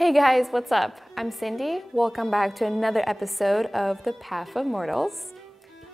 Hey guys, what's up? I'm Cindy. Welcome back to another episode of The Path of Mortals.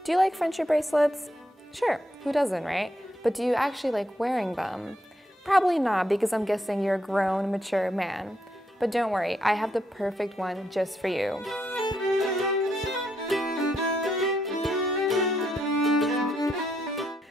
Do you like friendship bracelets? Sure, who doesn't, right? But do you actually like wearing them? Probably not because I'm guessing you're a grown, mature man. But don't worry, I have the perfect one just for you.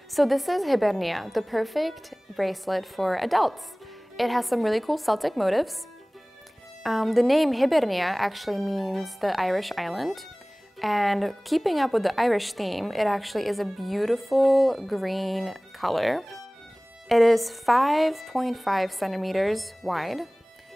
So this is Hibernia, the perfect bracelet for adults. It has some really cool Celtic motifs. Um, the name Hibernia actually means the Irish island. And keeping up with the Irish theme, it actually is a beautiful green color. It is 5.5 centimeters wide,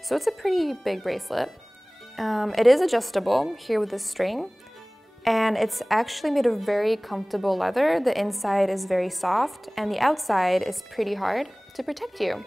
so it's a pretty big bracelet. Um, it is adjustable here with the string, and it's actually made of very comfortable leather. The inside is very soft and the outside is pretty hard to protect you.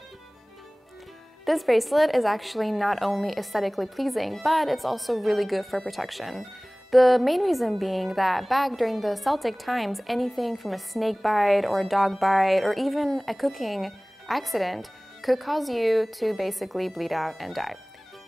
This bracelet is actually not only aesthetically pleasing, but it's also really good for protection. The main reason being that back during the Celtic times, anything from a snake bite or a dog bite or even a cooking accident could cause you to basically bleed out and die.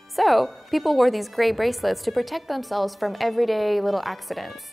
So people wore these gray bracelets to protect themselves from everyday little accidents.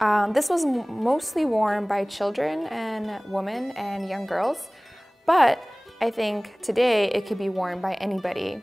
Um, this was mostly worn by children and women and young girls, but I think today it could be worn by anybody.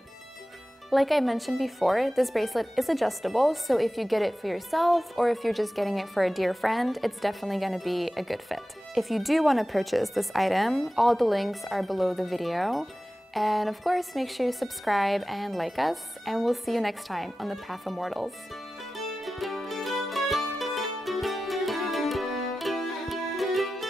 Like I mentioned before, this bracelet is adjustable, so if you get it for yourself or if you're just getting it for a dear friend, it's definitely gonna be a good fit. If you do wanna purchase this item, all the links are below the video. And of course, make sure you subscribe and like us, and we'll see you next time on the Path of Mortals.